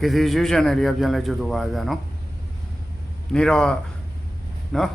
ကေစီယူ channel လေးကပြန်လဲကြိုးတော့ပါဗျာနော်နေတော့နော်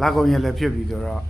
လာကုန်ရလည်းဖြစ်ပြီဆိုတော့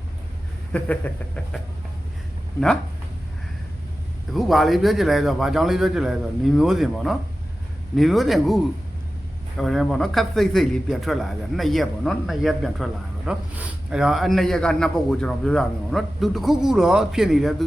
နော်အခုဘာလေးပြောချင်လဲဆိုတော့ဘာကြောင့်လေးပြောချင်လဲဆိုတော့ညီမျိုးစင်ပေါ့နော်ညီမျိုးစင်အခုဟိုလည်းပေါ့နော်ခက်စိတ်စိတ်လေးပြန်ထွက်လာပြန်နှစ်ရက်ပေါ့နော်နှစ်ရက်ပြန်ထွက်လာပေါ့နော်အဲတော့အဲ့နှစ်ရက်ကနှစ်ပုတ်ကိုကျွန်တော်ပြောပြမယ်ပေါ့နော်သူတစ်ခုခုတော့ဖြစ်နေတယ်သူ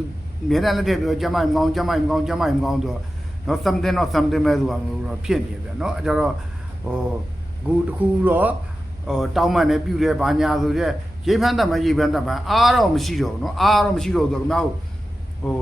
မြဲတမ်းလက်ထက်ပြောကျမမကောင်းကျမမကောင်းကျမမကောင်းဆိုတော့ နော် something not something ပဲဆိုတာမျိုးတော့ဖြစ်နေပြန်နော်အဲကြတော့ဟိုအခုတခုတော့ဟိုတောင်းမှန်နဲ့ပြုတယ်ဘာညာဆိုတဲ့ရေဖန်းတမန်ရေဖန်းတမန်အားတော့မရှိတော့ဘူးနော်အားတော့မရှိတော့ဆိုတော့ခင်ဗျားတို့ဟို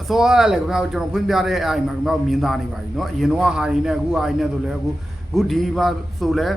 အစောရလည်းခင်ဗျားတို့ကျွန်တော်ဖွင့်ပြတဲ့အားအိမ်မှာခင်ဗျားတို့မြင်သားနေပါပြီနော်အရင်တော့ဟာရင်နဲ့အခုအားအိမ်နဲ့ဆိုလည်းအခုအခုဒီပါဆိုလည်း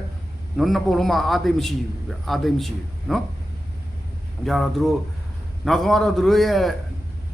နော်နှစ်ပုံလုံးမှာအားသိမ့်မရှိဘူးအားသိမ့်မရှိဘူးနော်ကြတော့သူတို့နောက်ဆုံးတော့သူတို့ရဲ့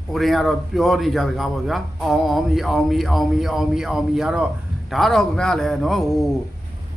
ဟိုတင်ကတော့ပြောနေကြစကားပေါ့ဗျာအောင်အောင်မီအောင်မီအောင်မီအောင်မီအောင်မီကတော့ဒါတော့ခင်ဗျားလည်းနော်ဟို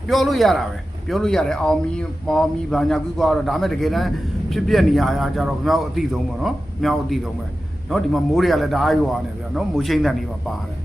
ပြောလို့ရတာပဲပြောလို့ရတယ်အောင်မီမောင်မီဘာညာကူကွာတော့ဒါမဲ့တကယ်တမ်းဖြစ်ပြနေရတာကြတော့ခင်ဗျားအတိဆုံးပေါ့နော်ခင်ဗျားအတိဆုံးပဲနော်ဒီမှာမိုးတွေကလည်းဒါအရွာနေဗျာနော်မိုးချင်းတန်တွေပါပါတယ်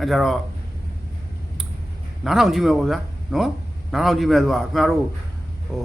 အဲကြတော့နားထောင်ကြည့်မယ်ပေါ့ဗျာနော်နားထောင်ကြည့်မယ်ဆိုတာခင်ဗျားတို့ဟို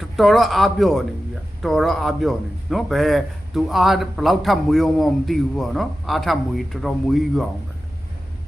တော်တော့အားပြော့နေပြီဗျာတော်တော့အားပြော့နေနော်ဘယ်သူအားဘယ်လောက်ထပ်မွေးအောင်မသိဘူးပေါ့နော်အားထပ်မွေးတော်တော်မွေးယူအောင်ပဲ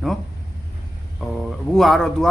နော်ဟိုအခုကတော့ तू က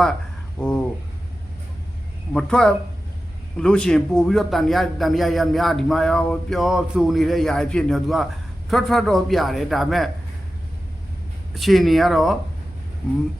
ဟိုမထွက်လို့ရှိရင်ပို့ပြီးတော့တန်ရတန်ရရများဒီမှာရောပြောဆိုနေတဲ့ຢာဖြစ်နေတော့ तू ကထွက်ထွက်တော့ပြတယ်ဒါပေမဲ့အခြေအနေကတော့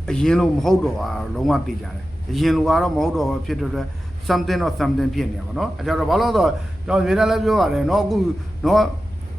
အရင်လိုမဟုတ်တော့တာလုံးဝသိကြတယ်အရင်လိုကတော့မဟုတ်တော့ဖြစ်တဲ့အတွက် something or something ဖြစ်နေတာပေါ့နော်အဲကြတော့ဘာလို့ဆိုတော့ကျွန်တော်ရေတန်းလည်းပြောပါတယ်နော်အခုနော်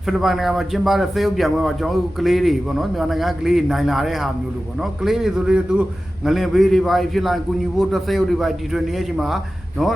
ဖိလစ်ပိုင်နိုင်ငံမှာကျင်းပတဲ့သေယုတ်ပြိုင်ပွဲမှာကျွန်တော်တို့ကလေးတွေပေါ့နော်မြန်မာနိုင်ငံကလေးတွေနိုင်လာတဲ့ဟာမျိုးလို့ပေါ့နော်ကလေးတွေဆိုလို့သူငလင်ဘေးတွေပါဖြစ်လာကူညီဖို့တသေယုတ်တွေပါတီထွင်နေတဲ့အချိန်မှာနော်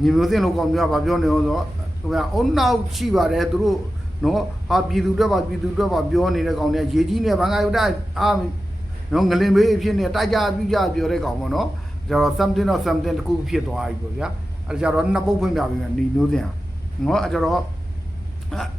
ညီမျိုးစင်လို့ကောင်းပြောပါပြောနေအောင်ဆိုဟိုကအုံနောက်ရှိပါတယ်သူတို့နော်ဟာပြည်သူတွေပါပြည်သူတွေပါပြောနေတဲ့ကောင်တွေရေကြီးနေဘန်ကာယုတ်တာအာနော်ငလင်ဘေးဖြစ်နေတိုက်ကြပြကြပြောတဲ့ကောင်ပေါ့နော် ကျတော့ something တော့ something တစ်ခုဖြစ်သွားပြီပေါ့ဗျာအဲ့ကျတော့နှစ်ပုတ်ဖွင့်ပြပြီးမှညီမျိုးတင်ဟာနော်အဲ့ကျတော့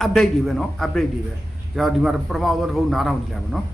update တွေပဲနော် update တွေပဲကျတော့ဒီမှာပထမဆုံးတစ်ပုတ်နားထောင်ကြည့်လိုက်ပါနော်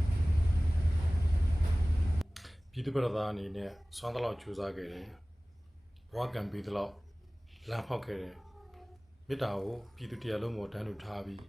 ပြည်သူ့ပြည်သားအနေနဲ့ဆွမ်းတလောက်ကြိုးစားခဲ့တယ်ဘဝကံပြီးတလောက်လမ်းဖောက်ခဲ့တယ်မေတ္တာကိုပြည်သူတရားလုံးပေါ်တန်းတူထားပြီး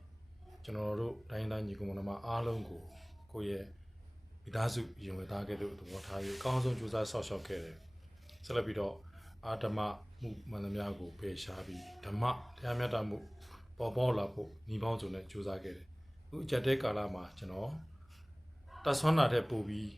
ကျွန်တော်တို့တိုင်းသားညီကောင်မတို့အားလုံးကိုကိုယ့်ရဲ့မိသားစုရင်ဝင်သားခဲ့တဲ့သဘောထားပြီးအကောင်းဆုံးကြိုးစားဆောက်ရှောက်ခဲ့တယ် ဆက်လက်ပြီးတော့အာဓမ္မမှုမှန်သမျှကိုပယ်ရှားပြီးဓမ္မတရားမျှတမှုပေါ်ပေါက်လာဖို့ညီပေါင်းစုံနဲ့ကြိုးစားခဲ့တယ်အခုအကြက်တဲ့ကာလမှာကျွန်တော်တဆွမ်းနာတဲ့ပူပြီး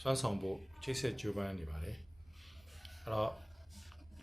စွမ်းဆောင်ဖို့ချိတ်ဆက်ကြိုးပမ်းနေပါတယ်အဲ့တော့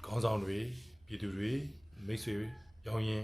ခေါင်းဆောင်တွေပြည်သူတွေမိတ်ဆွေရောင်းရင်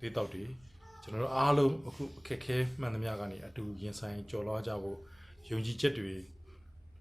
ဒေးတောက်တွေကျွန်တော်တို့အားလုံးအခုအခက်ခဲမှန်သမျှကနေအတူရင်ဆိုင်ကြော်လွှားကြဖို့ယုံကြည်ချက်တွေ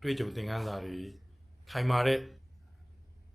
တွေ့ကြုံသင်ခန်းစာတွေခိုင်မာတဲ့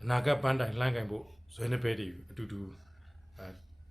အနာဂတ်ပန်းတိုင်လှမ်းကင်ဖို့ဇွဲနှစ်ပဲတွေအတူတူ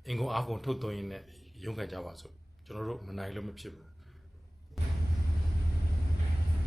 အင်ကုန်အားကုန်ထုတ်သွင်းရင်းနဲ့ရုန်းကန်ကြပါစို့ကျွန်တော်တို့မနိုင်လို့မဖြစ်ဘူး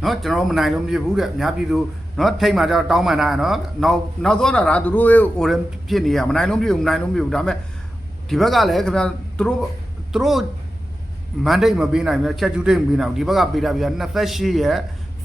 နော်ကျွန်တော်မနိုင်လို့မဖြစ်ဘူးတဲ့အများပြည်သူနော်ထိတ်မှတော့တောင်းပန်တာနော်နောက်နောက်ဆုံးတာဒါသူတို့ဟိုရင်ဖြစ်နေရမနိုင်လို့မဖြစ်ဘူးမနိုင်လို့မဖြစ်ဘူးဒါပေမဲ့ဒီဘက်ကလည်းခင်ဗျာသူတို့သူတို့မန်ဒိတ်မပေးနိုင်ဘူးချက်ကျူးဒိတ်မပေးနိုင်ဘူးဒီဘက်ကပေးတာပြ28ရက်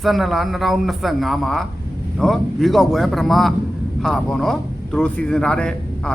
12လ2025မှာနော်ရွေးကောက်ပွဲပထမ ဟာပေါ့နော်သူတို့စီစဉ်ထားတဲ့အာ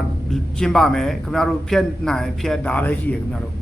ကျင်းပါမယ်ခင်ဗျားတို့ဖျက်နိုင်ဖျက်ဒါပဲရှိရခင်ဗျားတို့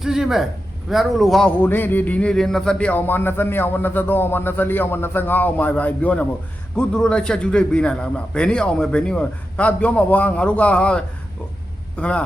စစ်စစ်ပဲခင်ဗျားတို့လိုဟာဟိုနေ့ဒီဒီနေ့တွေ21အောင်မှ22အောင်မှ23အောင်မှ24အောင်မှ25အောင်မှပဲပြောနေမို့အခုသူတို့လည်းချက်ကျူးတိတ်ပေးနိုင်လားခင်ဗျာဘယ်နေ့အောင်မယ်ဘယ်နေ့ဟာပြောမှာပေါ့ငါတို့ကဟာခင်ဗျာ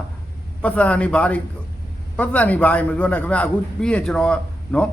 ပတ်စံနေဘာတွေပတ်စံနေဘာတွေမပြောနဲ့ခင်ဗျာအခုပြီးရင်ကျွန်တော်နော်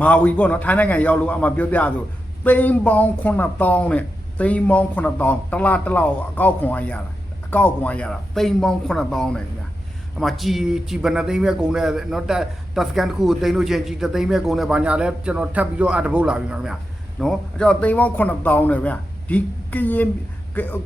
မာဝီပေါ့နော်ထိုင်းနိုင်ငံရောက်လို့အမှပြောပြဆိုသိန်းပေါင်း9000နဲ့ သိန်းပေါင်း9000တလားတလားအကောက်ခွန်ရရတာအကောက်ခွန်ရရတာသိန်းပေါင်း9000နဲ့ခင်ဗျာအမကြီးကြီးဘယ်နှသိန်းပဲကုန်တယ်နော်တက်တက်စကန်တစ်ခုကိုသိန်းလို့ချင်းကြီးတစ်သိန်းပဲကုန်တယ်ဗာညာလဲကျွန်တော်ထပ်ပြီးတော့အတပုတ်လာပြီနော်ဗျာနော်အဲ့တော့သိန်းပေါင်း9000နဲ့ဗျာဒီကရင်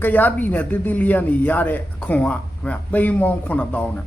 ကရားပြည်နယ်တိတိလီယာနေရတဲ့အခွန်ကဗျာသိန်းပေါင်း9000နဲ့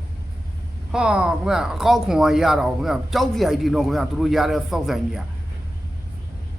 ဟာဗျာအကောက်ခွန်ကရတော့ဗျာကြောက်ကြရည်ဒီတော့ဗျာသူတို့ရတဲ့စောက်ဆိုင်ကြီးက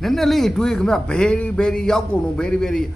နည်းနည်းလေးတွေးခင်ဗျာဘယ်ဘယ်ရောက်ကုန်တော့ဘယ်ဘယ်ခင်ဗျာ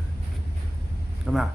ဟမ်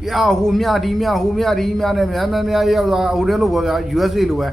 ပြဟိုမြဒီမြဟိုမြဒီမြနဲ့များများများရောက်သွားဟိုတဲလို့ပေါ့ဗျာ USA လိုပဲ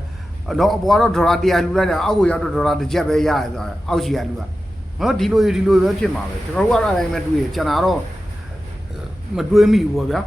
တော့အပေါ်ကတော့ဒေါ်လာ100လူလိုက်တယ်အောက်ကိုရောက်တော့ဒေါ်လာတစ်ချက်ပဲရရဆိုတာအောက်ချီရလူကဟနော်ဒီလိုဒီလိုပဲဖြစ်မှာပဲကျွန်တော်တို့ကတော့အတိုင်းပဲတွေးရကျန်တာတော့မတွေးမိဘူးပေါ့ဗျာ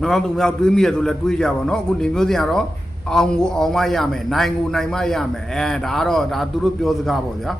နောက်တော့သူများတွေးမိရဆိုလဲတွေးကြပါတော့အခုနေမျိုးစင်ကတော့အောင်ကိုအောင်မရမယ်နိုင်ကိုနိုင်မရမယ်အဲဒါကတော့ဒါသူတို့ပြောစကားပေါ့ဗျာ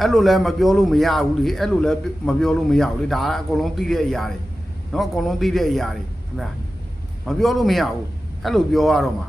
အဲ့လိုလဲမပြောလို့မရဘူးလေအဲ့လိုလဲမပြောလို့မရဘူးလေဒါကအကုန်လုံးသိတဲ့အရာတွေနော်အကုန်လုံးသိတဲ့အရာတွေခင်ဗျာမပြောလို့မရဘူးအဲ့လိုပြောရတော့မှာ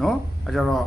နော်အဲကြတော့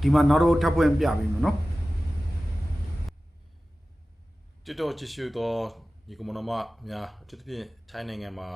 ဒီမှာနောက်တော့ထပ်ဖွင့်ပြပြီးမယ်နော်တစ်တော်ချစ်ရှုသောညီကောင်မတော်မများအထူးသဖြင့်ထိုင်းနိုင်ငံမှာ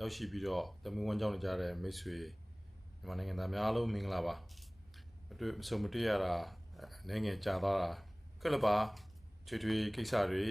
ရောက်ရှိပြီးတော့တမန်ဝန်ကြောင်းနေကြတဲ့မိတ်ဆွေမြန်မာနိုင်ငံသားများအားလုံးမင်္ဂလာပါမတွေ့မဆုံမတွေ့ရတာအနေငယ်ကြာသွားတာ ခက်လပါထွေထွေကိစ္စတွေ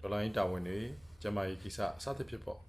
ဒေါ်လာရင်းတာဝန်တွေကျမကြီးကိစ္စအစသဖြင့်ပေါ့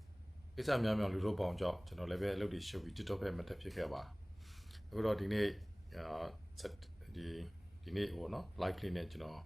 ကိစ္စများများလူတို့ပေါင်းကြောင့်ကျွန်တော်လည်းပဲအလုပ်တွေရှုပ်ပြီး TikTok ဘက်မတက်ဖြစ်ခဲ့ပါအခုတော့ဒီနေ့အာဆက်ဒီဒီနေ့ဟိုနော် live လေးနဲ့ကျွန်တော်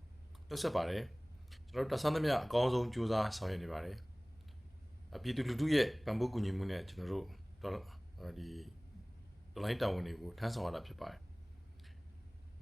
နှုတ်ဆက်ပါတယ်ကျွန်တော်တို့တဆန်းသမျှအကောင်းဆုံးကြိုးစားဆောင်ရွက်နေပါတယ်အပြည်သူလူထုရဲ့ပံ့ပိုးကူညီမှုနဲ့ကျွန်တော်တို့တော့ဒီဒလိုင်းတာဝန်တွေကိုထမ်းဆောင်ရတာဖြစ်ပါတယ်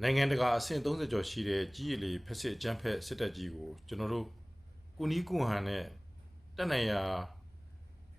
နိုင်ငံတကာအဆင့်30ကျော်ရှိတဲ့ကြီးရည်လေးဖက်စစ်အကြမ်းဖက်စစ်တပ်ကြီးကိုကျွန်တော်တို့ကုနီးကုဟန်နဲ့တက်နိုင်ရာ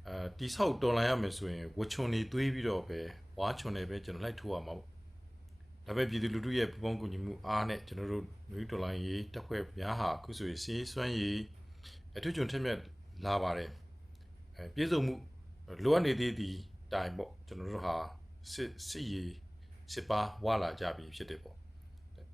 အဲတိဆောက်တော်လှန်ရမယ်ဆိုရင်ဝချွန်နေသွေးပြီးတော့ပဲဝါချွန်နေပဲကျွန်တော်လိုက်ထိုးရမှာပေါ့ဒါပေမဲ့ပြည်သူလူထုရဲ့ပူပေါင်းကူညီမှုအားနဲ့ကျွန်တော်တို့နယူးဒေါ်လာရေးတက်ဖွဲ့များဟာအခုဆိုရင်စီးစွမ်းရည်အထူးကျွန်ထက်မြက်လာပါတယ်အဲပြည်စုံမှုလိုအပ်နေသေးသည့်တိုင်ပေါ့ကျွန်တော်တို့ဟာစစ်စစ်ရည်စစ်ပါဝလာကြပြီဖြစ်တယ်ပေါ့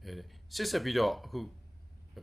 အဲစစ်ဆက်ပြီးတော့အခု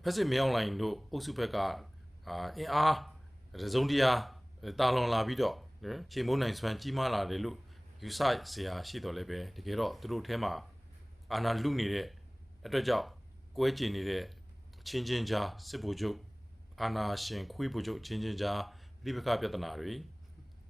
ဖက်စစ်မင်းအောင်လိုင်းတို့အုပ်စုဘက်ကအာအင်အားရစုံတရားတာလွန်လာပြီးတော့နော်ခြေမိုးနိုင်စွမ်းကြီးမားလာတယ်လို့ယူဆเสียရှိတော်လည်းပဲတကယ်တော့သူတို့အဲမှာ အာနာလူနေတဲ့အတွက်ကြောင့်ကွဲကျင်နေတဲ့ချင်းချင်းကြားစစ်ဗိုလ်ချုပ်အာနာရှင်ခွေးဗိုလ်ချုပ်ချင်းချင်းကြားပြိပခပြဿနာတွေ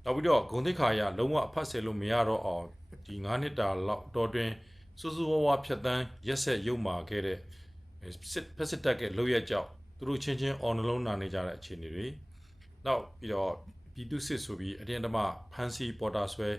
နောက်ပြီးတော့ဂုံတိတ်ခါရလုံးဝအဖတ်ဆယ်လို့မရတော့အောင်ဒီ9နှစ်တာလောက်တော်တွင် စူးစူးဝါးဝါဖြတ်တန်းရက်ဆက်ရုံမာခဲ့တဲ့စစ်ဖက်စစ်တပ်ကလောက်ရက်ကြောင့်သူတို့ချင်းချင်းအော်နှလုံးနာနေကြတဲ့အခြေအနေတွေနောက်ပြီးတော့ပြည်သူစစ်ဆိုပြီးအတင်းတမဖန်စီပေါ်တာဆွဲ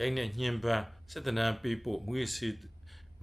ရိုက်နဲ့ညှဉ်းပန်းစစ်တနန်းပေးဖို့မွေးစစ်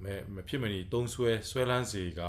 မမဖြစ်မနေတုံးဆွဲဆွဲလန်းစေက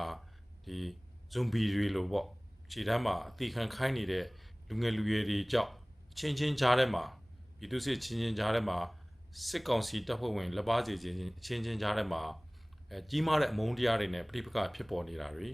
ဒီဇွန်ဘီတွေလို့ပေါ့ခြေတန်းမှာအတိခံခိုင်းနေတဲ့လူငယ်လူရွယ်တွေကြောင့်အချင်းချင်းကြားထဲမှာပြည်သူစစ်ချင်းချင်းကြားထဲမှာ စစ်ကောင်စီတပ်ဖွဲ့ဝင်လက်ပါစီချင်းချင်းအချင်းချင်းကြားထဲမှာအဲကြီးမားတဲ့အမုန်းတရားတွေနဲ့ပြိပခဖြစ်ပေါ်နေတာတွေ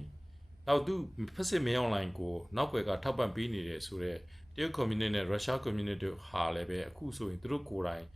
နောက်သူဖက်စစ်မင်းအွန်လိုင်းကိုနောက်ွယ်ကထောက်ပံ့ပေးနေတယ်ဆိုတော့တရုတ် community နဲ့ရုရှား community တို့ဟာလည်းပဲအခုဆိုရင်သူတို့ကိုယ်တိုင်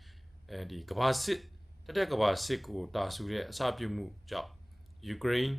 အဲဒီကမ္ဘာစစ်တက်တက်ကဘာစစ်ကိုတာဆူတဲ့အစပြုမှုကြောင့်ယူကရိန်း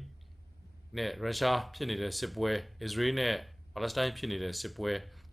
နဲ့ရုရှားဖြစ်နေတဲ့စစ်ပွဲအစ္စရေးနဲ့ပါလက်စတိုင်းဖြစ်နေတဲ့စစ်ပွဲ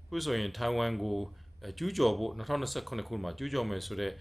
ခုဆိုရင်ထိုင်ဝမ်ကိုအဲကျူးကျော်ဖို့2029ခုမှာကျူးကျော်မယ်ဆိုတော့အဲ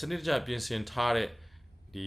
စနစ်တကျပြင်ဆင်ထားတဲ့ဒီ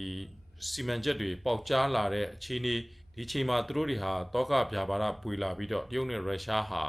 စီမံချက်တွေပေါက်ကြားလာတဲ့အခြေအနေဒီချိန်မှာသူတို့တွေဟာတောကဗျာပါဒပွေလာပြီးတော့တရုတ်နဲ့ရုရှားဟာ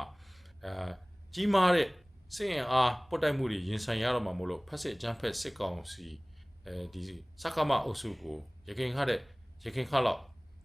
အဲကြီးမားတဲ့စစ်အင်အားပုတ်တိုက်မှုတွေရင်ဆိုင်ရတော့မှာမို့လို့ဖက်စစ်အကြမ်းဖက်စစ်ကောင်စီအဲဒီစက္ကမအုပ်စုကိုရခင်ခတဲ့ရခင်ခလောက်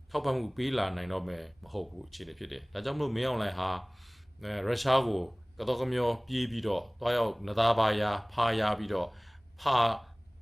ထောက်ပံ့မှုပေးလာနိုင်တော့မယ်မဟုတ်ဘူးအခြေအနေဖြစ်တယ်။ဒါကြောင့်မလို့မင်းအွန်လိုင်းဟာအဲရုရှားကိုကတော့ကမျောပြေးပြီးတော့တွားရောက်နသားပါယာဖာယာပြီးတော့ ဖာ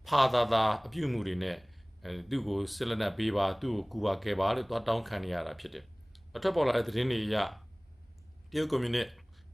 ဖာသာသာအပြုတ်မှုတွေနဲ့အဲသူ့ကိုစစ်လက်နက်ပေးပါသူ့ကိုကူပါကယ်ပါလို့တွားတောင်းခံနေရတာဖြစ်တယ်။အထက်ပေါ်လာတဲ့သတင်းတွေအရတရုတ်ကွန်မြူနစ်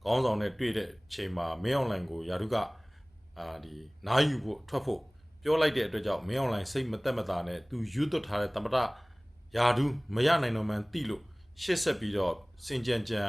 ခေါင်းဆောင်နဲ့တွေ့တဲ့ချိန်မှာမင်းအွန်လိုင်းကိုယာရုကအာဒီနားယူဖို့ထွက်ဖို့ပြောလိုက်တဲ့အတွက်ကြောင့်မင်းအွန်လိုင်းစိတ်မသက်မသာနဲ့သူယူသွတ်ထားတဲ့တမတယာဒူးမရနိုင်တော့မှန်းသိလို့ရှစ်ဆက်ပြီးတော့စင်ကြံကြံ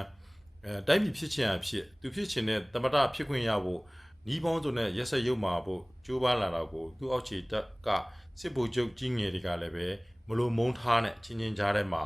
အဲတိုင်းပြည်ဖြစ်ချင်အဖြစ်သူဖြစ်ချင်တဲ့တမတဖြစ်ခွင့်ရဖို့ နီးပေါင်းစုံနဲ့ရက်ဆက်ရုပ်မာဖို့ကြိုးပမ်းလာတော့ကိုသူ့အောက်ခြေတက်ကစစ်ဗိုလ်ချုပ်ကြီးငယ်တွေကလည်းပဲမလို့မုန်းထားနဲ့ချင်းချင်းကြားထဲမှာ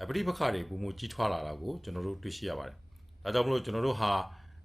အပရိပခတွေပုံမှုကြီးထွားလာတာကိုကျွန်တော်တို့တွေ့ရှိရပါတယ်။ဒါကြောင့်မလို့ကျွန်တော်တို့ဟာ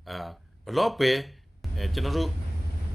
အဲဘလော့ပဲအဲကျွန်တော်တို့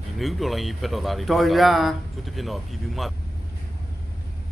ဒီနယူးဒေါ်လာကြီးဖက်တော်သားတွေတော်ရသူတပြင်းတော့ပြည်သူမှ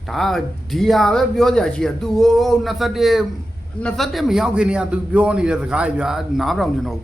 ဒါဒီဟာပဲပြောကြချီရသူဟို21 21မရောက်ခင်နေကသူပြောနေတဲ့စကားကြီးဗျာနားပြောင်ကျွန်တော်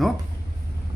နော်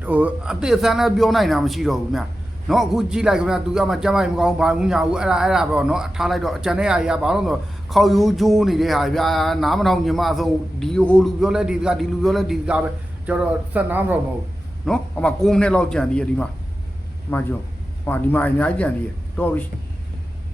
ဟိုအတိအဆန်းလည်းပြောနိုင်တာမရှိတော့ဘူးမြနော်အခုကြည့်လိုက်ခင်ဗျာသူကမှကြမ်းမိုင်မကောင်းဘာမှမညာဘူးအဲ့ဒါအဲ့ဒါပေါ့နော်ထားလိုက်တော့အကြံတဲ့ဟာကြီးကဘာလို့ဆိုခေါက်ရိုးကျိုးနေတဲ့ဟာဗျာနားမထောင်ညင်မအဆုံးဒီဟိုလူပြောလဲဒီကဒီလူပြောလဲဒီကပဲကျတော့ဆက်နားမထောင်တော့ဘူးနော်ဟိုမှာ9နှစ်လောက်ကြံသေးတယ်ဒီမှာဒီမှာကျော်ဟိုဒီမှာအများကြီးကြံသေးတယ်တော်ပြီ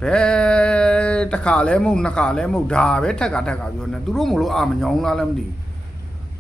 ဘယ်တစ်ခါလဲမဟုတ်နှစ်ခါလဲမဟုတ်ဒါပဲထက်ကထက်ကပြောနေသူတို့မလို့အာမညောင်းလားလည်းမသိဘူး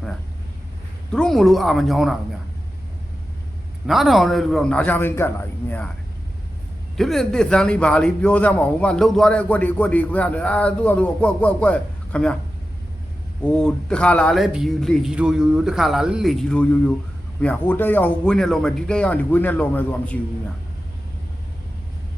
ဗျာသူတို့မလို့အာမညောင်းတာခင်ဗျာ နားထောင်တဲ့လူတော့နားချပင်ကတ်လာပြီမြင်ရတယ်ဒီပြင်တစ်သန်းလေးဘာလေးပြောစမ်းမအောင်ဟိုမှာလှုပ်သွားတဲ့အကွက်တွေအကွက်တွေခင်ဗျာအာသူ့အတူအကွက်အကွက်အကွက်ခင်ဗျာဟိုတခါလာလဲဒီလေကြီးထိုးယိုယိုတခါလာလဲလေကြီးထိုးယိုယိုခင်ဗျာဟိုတက်ရောက်ဟိုကွင်းနဲ့လော်မယ်ဒီတက်ရောက်ဒီကွင်းနဲ့လော်မယ်ဆိုတာမရှိဘူးခင်ဗျာ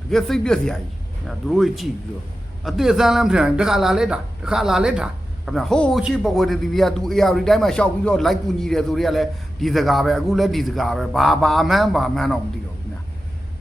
တကယ်စိတ်ပြက်စရာကြီးခင်ဗျာသူတို့ကြီးကြည့်ပြီးတော့အသစ်အစမ်းလမ်းထင်တယ်တခါလာလဲတာတခါလာလဲတာ ခင်ဗျာဟိုးချိပကွယ်တီဗီကသူ AR တိုင်းမှာရှောက်ပြီးတော့ like ကူညီတယ်ဆိုတွေကလည်းဒီစကားပဲအခုလည်းဒီစကားပဲဘာဘာမှန်းဘာမှန်းတော့မသိတော့ဘူးခင်ဗျာ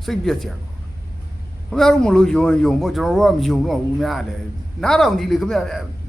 စိတ်ပြက်စရာကောခင်ဗျားတို့မလို့ယုံရင်ယုံပေါ့ကျွန်တော်တို့ကမယုံတော့ဘူးများတယ်နားတော်ကြီးလေခင်ဗျာ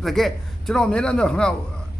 တကယ်ကျွန်တော်အမြဲတမ်းပြောခင်ဗျာ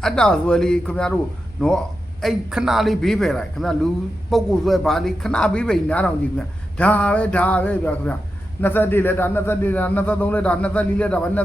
အတ္တဆွဲလေးခင်ဗျားတို့နော်အဲ့ခဏလေးဘေးဖယ်လိုက်ခင်ဗျာလူပုတ်ကိုဆွဲပါလေးခဏဘေးဖယ်နားတော်ကြီးခင်ဗျာဒါပဲဒါပဲဗျာခင်ဗျာ 21လက်တာ22လက်တာ23လက်တာ24လက်တာပါ24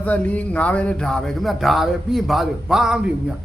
5ပဲနဲ့ဒါပဲခင်ဗျာဒါပဲပြီးရင်ဘာလို့ဘာမှမဖြစ်ဘူးခင်ဗျာ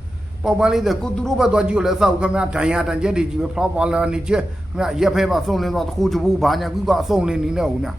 ပေါ်ပန်းလေးတဲ့ကိုသူတို့ဘက်သွားကြည့်လို့လဲစောက်ခင်ဗျာဒိုင်ယာတန်ကျက်တွေကြီးပဲဖောက်ပါလာနေချက်ခင်ဗျာရက်ဖဲပါစုံလင်းသွားတခုတပူဘာညာကွီးကအစုံလင်းနေနေဦးညာ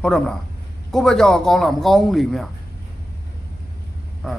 ဟုတ်တယ်မလားကိုယ့်ဘက်ကြောက်ကောင်းလားမကောင်းဘူးလေမြတ်ဟာ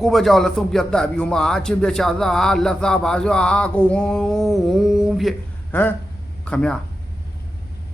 ကိုယ့်ဘက်ကြောက်လက်ဆုံးပြတ်တက်ပြီးဟိုမှာအချင်းပြချစားလက်စားပါဆိုအာအကုန်ဖြစ်ဟမ်ခမရ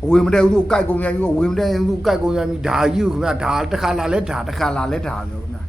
အဝေမတဲ့ဦးသူကြိုက်ကုန်ပြန်ပြီးအဝေမတဲ့ဦးသူကြိုက်ကုန်ပြန်ပြီးဒါကြီးကိုခမရဒါတစ်ခါလာလဲဒါတစ်ခါလာလဲဒါပြောခမရ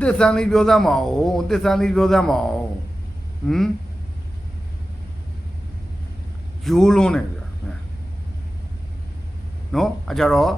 တစ္ဆန်လေးပြောစမ်းမအောင်တစ္ဆန်လေးပြောစမ်းမအောင်ဟမ်ရိုးလုံးနေဗျာခင်ဗျာနော်အကြတော့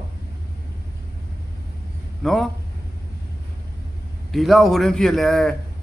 နော်ဒီလောက်ဟိုရင်ဖြစ်လဲ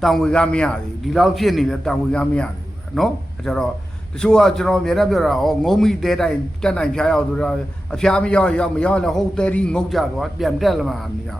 တန်ဝေကမရသေးဘူးဒီလောက်ဖြစ်နေလဲတန်ဝေကမရသေးဘူးနော်အကြတော့ တချို့ကကျွန်တော်အများနဲ့ပြောတာဟောငုံမိတဲတိုင်းတက်နိုင်ဖျားရောက်ဆိုတာအဖျားမရောက်ရောက်မရောက်လဲဟုတ်တဲဒီငုတ်ကြတော့ပြန်တက်လာမှမရ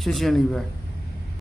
ရှင်းရှင်းလေးပဲ